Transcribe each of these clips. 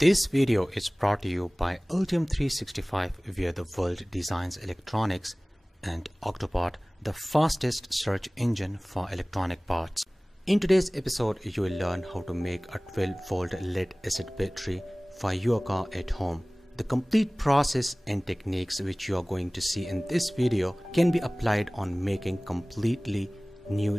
This video is brought to you by Altium 365 where the world designs electronics and Octopart, the fastest search engine for electronic parts. In today's episode, you will learn how to make a 12 volt lead acid battery for your car at home. The complete process and techniques which you are going to see in this video can be applied on making completely new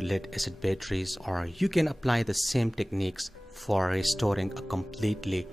lead acid batteries or you can apply the same techniques for restoring a completely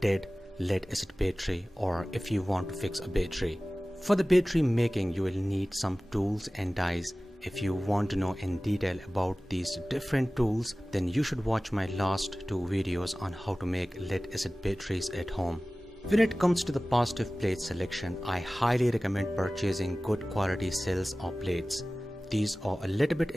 dead lead acid battery or if you want to fix a battery. For the battery making you will need some tools and dies. If you want to know in detail about these different tools then you should watch my last two videos on how to make lead acid batteries at home. When it comes to the positive plate selection, I highly recommend purchasing good quality cells or plates. These are a little bit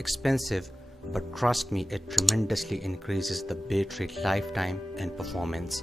expensive but trust me it tremendously increases the battery lifetime and performance.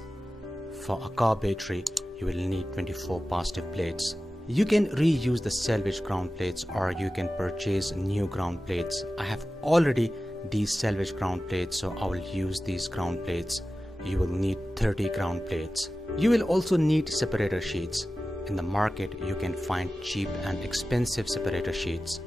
For a car battery, you will need 24 positive plates. You can reuse the salvage ground plates or you can purchase new ground plates. I have already these salvage ground plates so I will use these ground plates. You will need 30 ground plates. You will also need separator sheets. In the market you can find cheap and expensive separator sheets.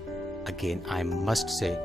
Again I must say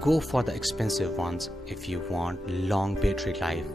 go for the expensive ones if you want long battery life.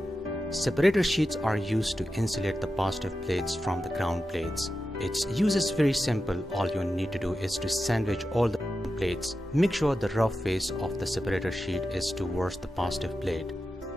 Separator sheets are used to insulate the positive plates from the ground plates. Its use is very simple. All you need to do is to sandwich all the plates. Make sure the rough face of the separator sheet is towards the positive plate.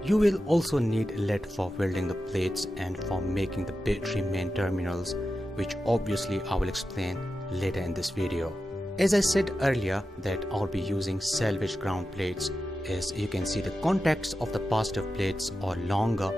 You will also need lead for welding the plates and for making the battery main terminals which obviously I will explain later in this video. As I said earlier that I'll be using salvage ground plates as you can see the contacts of the positive plates are longer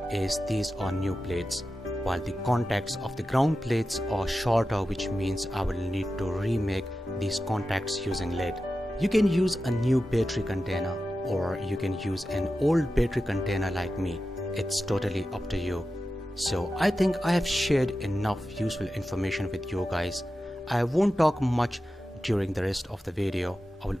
as these are new plates while the contacts of the ground plates are shorter which means I will need to remake these contacts using lead. You can use a new battery container or you can use an old battery container like me. It's totally up to you. So I think I have shared enough useful information with you guys. I won't talk much during the rest of the video. I will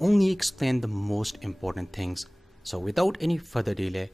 only explain the most important things. So without any further delay,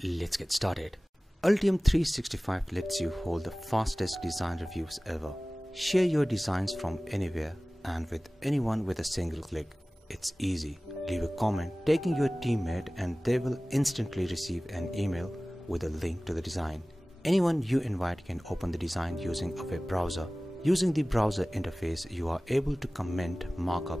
let's get started. Altium 365 lets you hold the fastest design reviews ever. Share your designs from anywhere and with anyone with a single click. It's easy. Leave a comment taking your teammate and they will instantly receive an email with a link to the design. Anyone you invite can open the design using a web browser. Using the browser interface, you are able to comment, markup,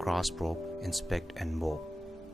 cross-probe, inspect and more.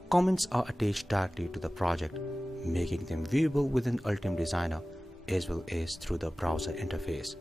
Comments are attached directly to the project making them viewable within Altium Designer as well as through the browser interface.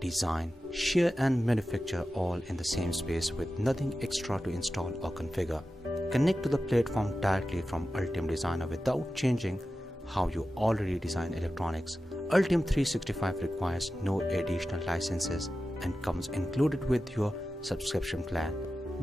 Design, share and manufacture all in the same space with nothing extra to install or configure. Connect to the platform directly from Altium Designer without changing how you already design electronics. Altium 365 requires no additional licenses and comes included with your subscription plan.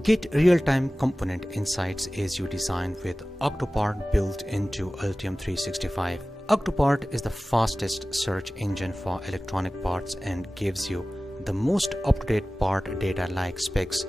Get real-time component insights as you design with Octopart built into Altium 365. Octopart is the fastest search engine for electronic parts and gives you the most up-to-date part data like specs,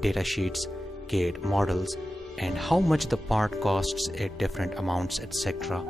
data sheets, CAD models, and how much the part costs at different amounts etc.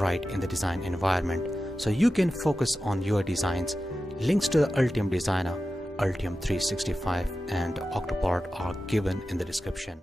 right in the design environment so you can focus on your designs. Links to the Altium Designer Altium 365 and Octopart are given in the description.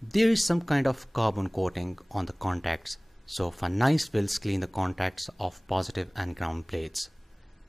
There is some kind of carbon coating on the contacts so for nice welds clean the contacts of positive and ground plates.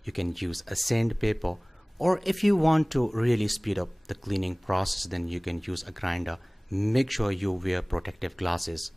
You can use a sandpaper or if you want to really speed up the cleaning process then you can use a grinder. Make sure you wear protective glasses.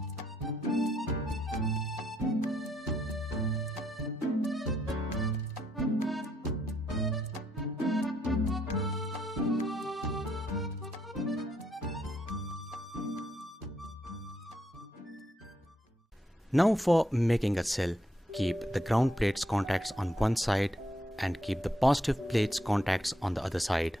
Now for making a cell, keep the ground plates contacts on one side and keep the positive plates contacts on the other side.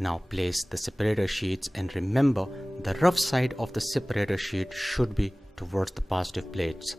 Now place the separator sheets and remember the rough side of the separator sheet should be towards the positive plates.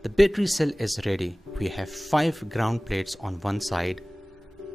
The battery cell is ready. We have 5 ground plates on one side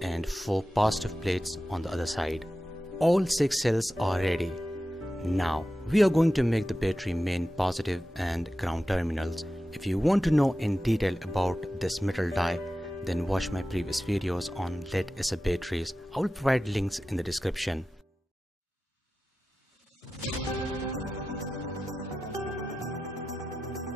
and 4 positive plates on the other side. All 6 cells are ready. Now we are going to make the battery main positive and ground terminals. If you want to know in detail about this metal die, then watch my previous videos on lead acid batteries. I will provide links in the description.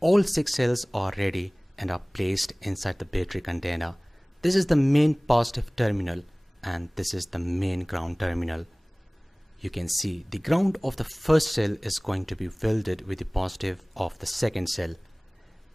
All 6 cells are ready and are placed inside the battery container. This is the main positive terminal and this is the main ground terminal. You can see the ground of the first cell is going to be welded with the positive of the second cell.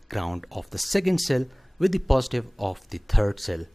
Ground of the second cell with the positive of the third cell.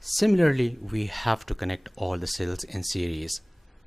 Similarly, we have to connect all the cells in series.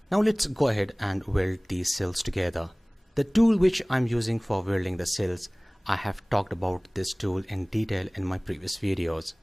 Now let's go ahead and weld these cells together. The tool which I'm using for welding the cells I have talked about this tool in detail in my previous videos.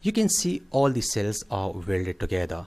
You can see all the cells are welded together.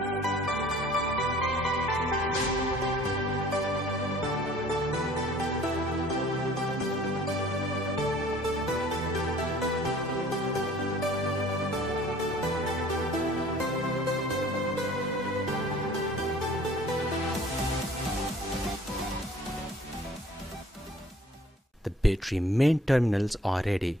The battery main terminals are ready.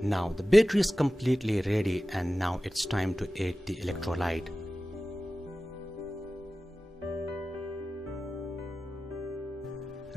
Now the battery is completely ready and now it's time to add the electrolyte.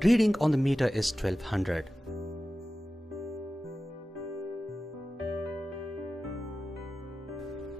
Reading on the meter is 1200.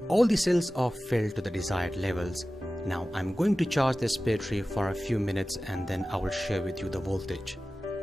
All the cells are filled to the desired levels. Now I'm going to charge this battery for a few minutes and then I will share with you the voltage.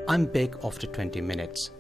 I'm back after 20 minutes.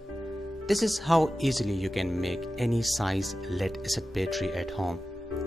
This is how easily you can make any size lead acid battery at home.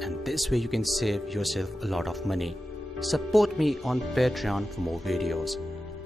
and this way you can save yourself a lot of money. Support me on Patreon for more videos.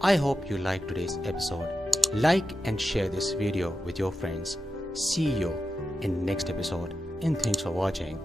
I hope you liked today's episode. Like and share this video with your friends. See you in next episode and thanks for watching.